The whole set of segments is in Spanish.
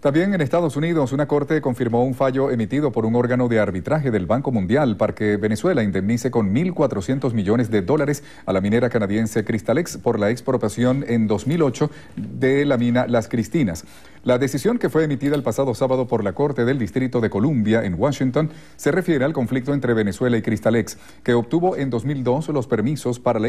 También en Estados Unidos, una corte confirmó un fallo emitido por un órgano de arbitraje del Banco Mundial para que Venezuela indemnice con 1.400 millones de dólares a la minera canadiense Cristalex por la expropiación en 2008 de la mina Las Cristinas. La decisión que fue emitida el pasado sábado por la Corte del Distrito de Columbia en Washington se refiere al conflicto entre Venezuela y Cristalex, que obtuvo en 2002 los permisos para la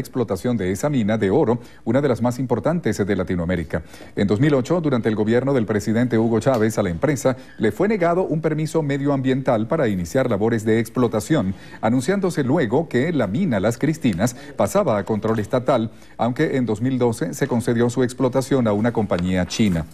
explotación de esa mina de oro, una de las más importantes de Latinoamérica. En 2008, durante el gobierno del presidente Hugo Chávez, a la empresa le fue negado un permiso medioambiental para iniciar labores de explotación, anunciándose luego que la mina Las Cristinas pasaba a control estatal, aunque en 2012 se concedió su explotación a una compañía china.